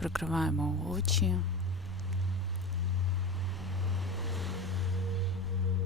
Прикриваємо очі.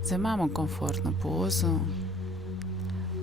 Займаємо комфортну позу.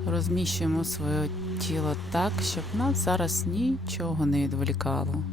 Розміщуємо своє тіло так, щоб нас зараз нічого не відволікало.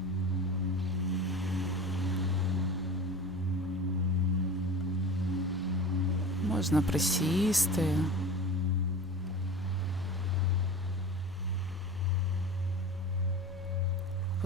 Можна присісти.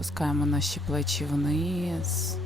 Пускаємо наші плечі вниз.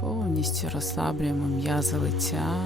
Повністю розслаблюємо м'язи лиця.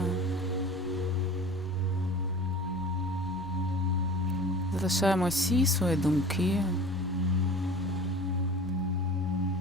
Залишаємо всі свої думки,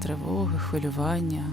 тривоги, хвилювання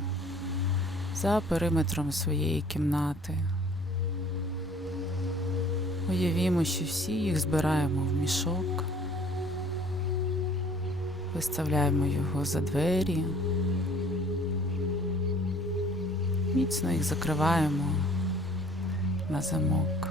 за периметром своєї кімнати. Уявімо, що всі їх збираємо в мішок, виставляємо його за двері, міцно їх закриваємо на замок.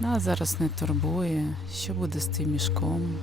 Нас зараз не турбує, що буде з тим мішком.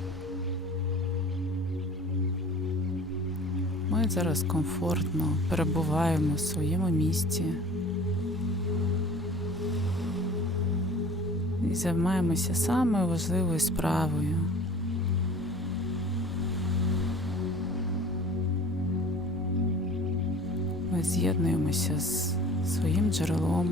Ми зараз комфортно перебуваємо в своєму місті і займаємося самою важливою справою. Ми з'єднуємося з своїм джерелом.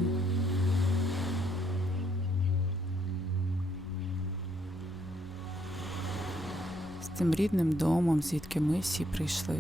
З тим рідним домом, звідки ми всі прийшли.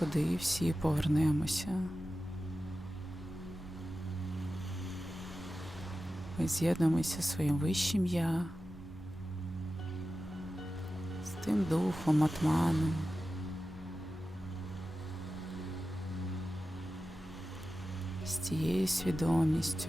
куди всі повернемося. Ми з'єднуємося зі своїм вищим я, з тим духом, атманом. З тією свідомістю.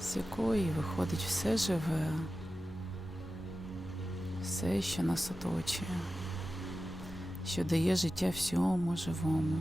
з якої виходить все живе, все, що нас оточує, що дає життя всьому живому.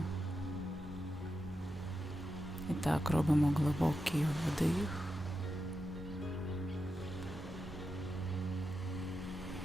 І так робимо глибокий вдих.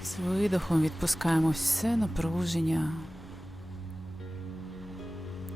З видохом відпускаємо все напруження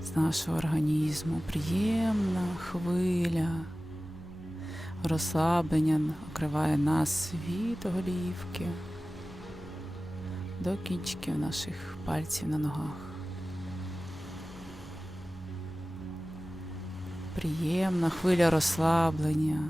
з нашого організму. Приємна хвиля розслаблення окриває нас від голівки до кінчиків наших пальців на ногах. Приємна хвиля розслаблення.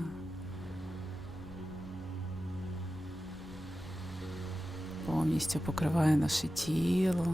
Повністю покриває наше тіло.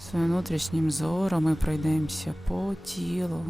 Своїм внутрішнім зором ми пройдемося по тілу,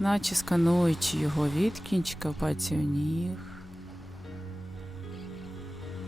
наче скануючи його від кінчика пальців ніг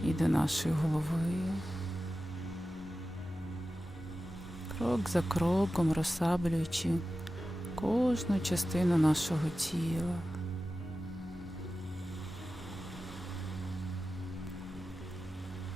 і до нашої голови. Крок за кроком розслаблюючи кожну частину нашого тіла.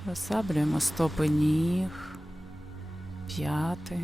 Розслаблюємо стопи ніг п'яти.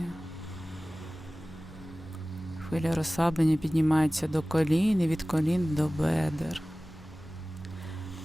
Хвиля розслаблення піднімається до колін і від колін до бедер.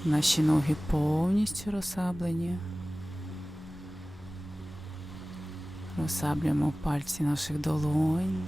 Наші ноги повністю розслаблені. Розслаблюємо пальці наших долонь,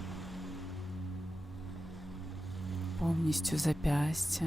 повністю запястя.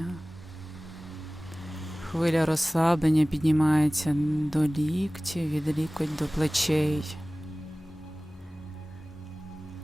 Хвиля розслаблення піднімається до ліктів, від лікоть до плечей.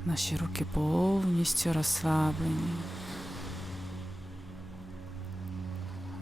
Наші руки повністю розслаблені.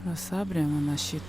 Розслаблюємо наші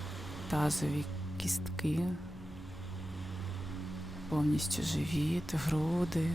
тазові кістки, повністю живіт, груди.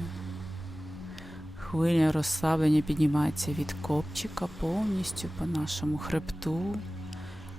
Хвиля розслаблення піднімається від копчика повністю по нашому хребту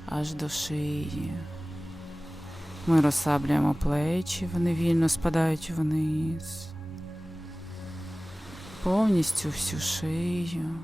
аж до шиї. Ми розслаблюємо плечі, вони вільно спадають вниз повністю всю шию.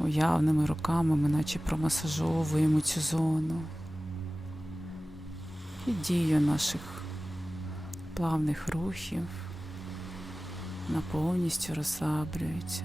Уявними руками ми наче промасажовуємо цю зону. під дією наших плавних рухів вона повністю розслаблюється.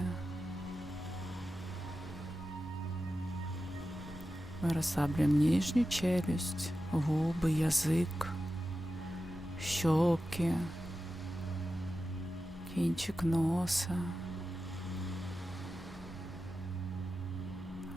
Ми розслаблюємо нижню челюсть, губи, язик, щоки, кінчик носа,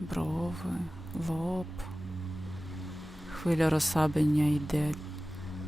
брови, лоб. Хвиля розслаблення йде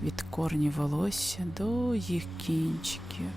від корнів волосся до їх кінчиків.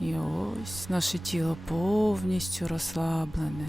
І ось наше тіло повністю розслаблене.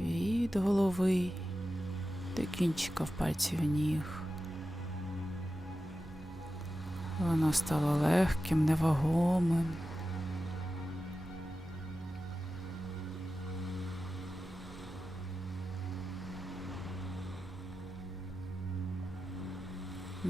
Від голови до кінчиків пальців ніг. Воно стало легким, невагомим.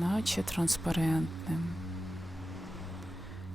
Наче транспарентним.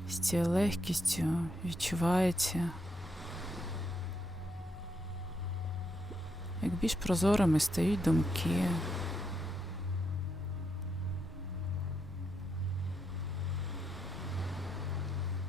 З цією легкістю відчувається, як більш прозорими стають думки.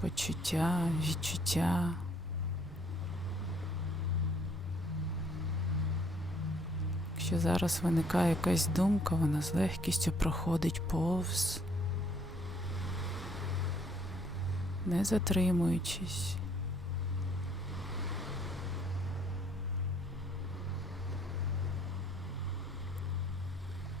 Почуття, відчуття. Якщо зараз виникає якась думка, вона з легкістю проходить повз, не затримуючись.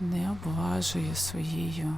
Не обважує своєю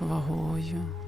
вагою.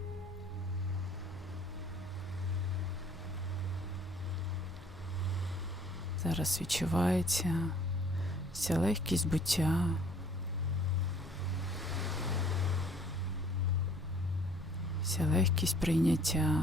Зараз відчувається ця легкість буття. Ця легкість прийняття.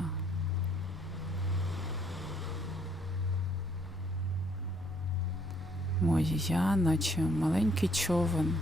Моє я, наче маленький човен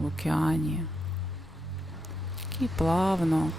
в океані, який плавно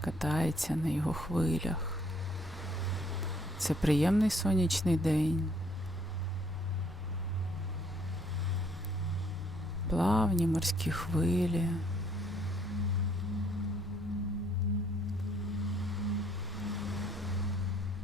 катається на його хвилях. Це приємний сонячний день. Плавні морські хвилі.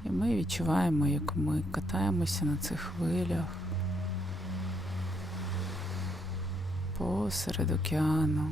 І ми відчуваємо, як ми катаємося на цих хвилях посеред океану.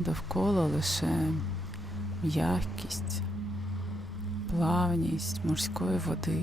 Довкола лише м'якість, плавність морської води.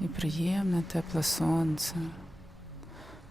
І приємне тепле сонце,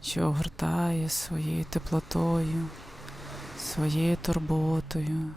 що огортає своєю теплотою, своєю турботою.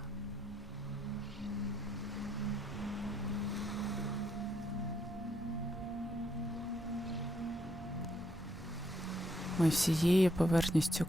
Ми всією поверхністю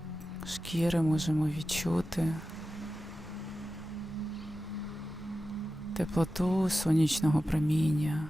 шкіри можемо відчути теплоту сонячного проміння.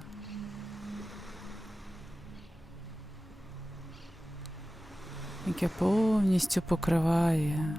яке повністю покриває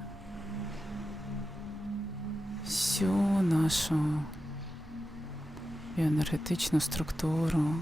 всю нашу біоенергетичну структуру,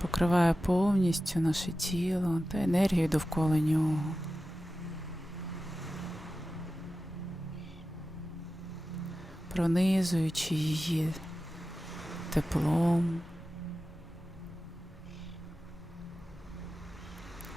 покриває повністю наше тіло та енергію довкола нього. Пронизуючи її теплом,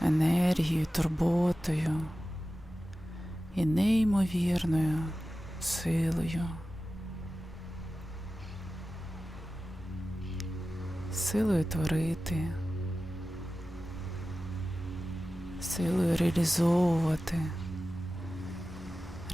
енергією, турботою і неймовірною силою. Силою творити, силою реалізовувати,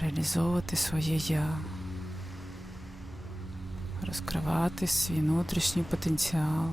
реалізовувати своє я, розкривати свій внутрішній потенціал.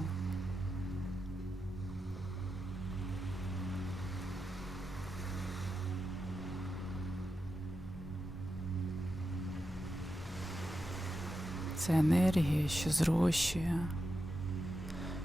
Це енергія, що зрощує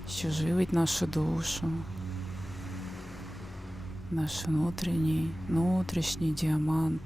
що живить нашу душу, наш внутрішній, внутрішній діамант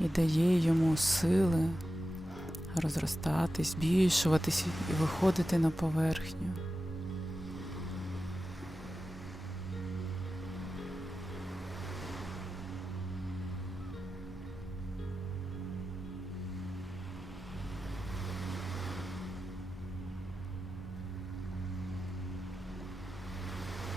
і дає йому сили розростатись, збільшуватись і виходити на поверхню.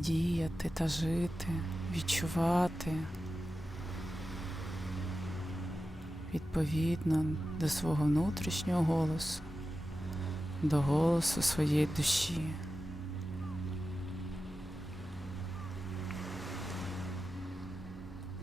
Діяти та жити, відчувати відповідно до свого внутрішнього голосу, до голосу своєї душі.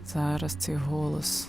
Зараз цей голос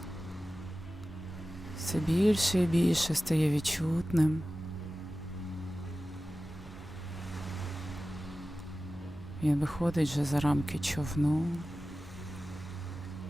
все більше і більше стає відчутним. Він виходить вже за рамки човну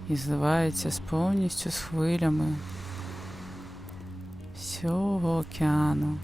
і зливається з повністю з хвилями всього океану.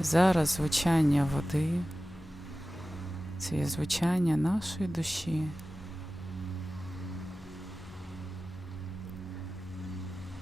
Зараз звучання води це є звучання нашої душі.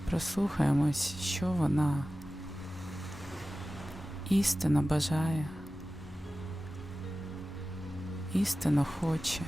Прослухаємось, що вона істинно бажає, істинно хоче.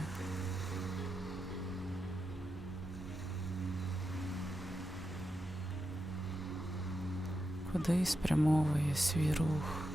Куди спрямовує свій рух?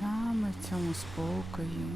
Саме в цьому спокої,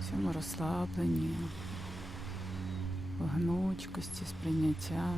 в цьому розслабленні, в гнучкості сприйняття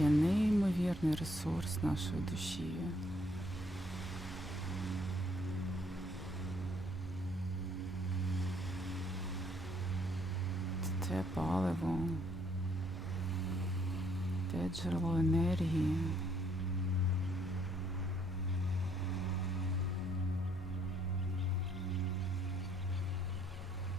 є неймовірний ресурс нашої душі. Це паливо, те джерело енергії.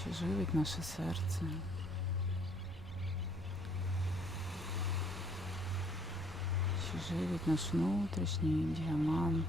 Що живить наше серце. Що живить наш внутрішній діамант.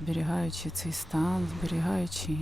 Зберігаючи цей стан, зберігаючи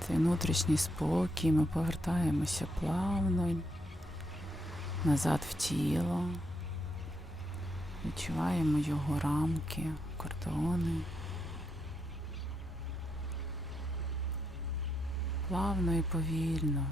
цей внутрішній спокій, ми повертаємося плавно назад в тіло, відчуваємо його рамки, кордони. Плавно і повільно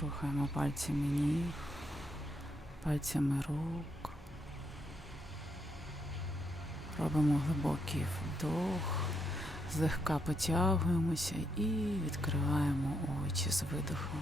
рухаємо пальцями ніг, пальцями рук. Робимо глибокий вдох, Злегка потягуємося і відкриваємо очі з видоху.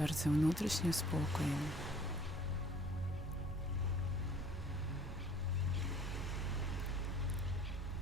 Тепер це внутрішнім спокоєм.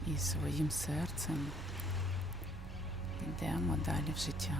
І своїм серцем йдемо далі в життя.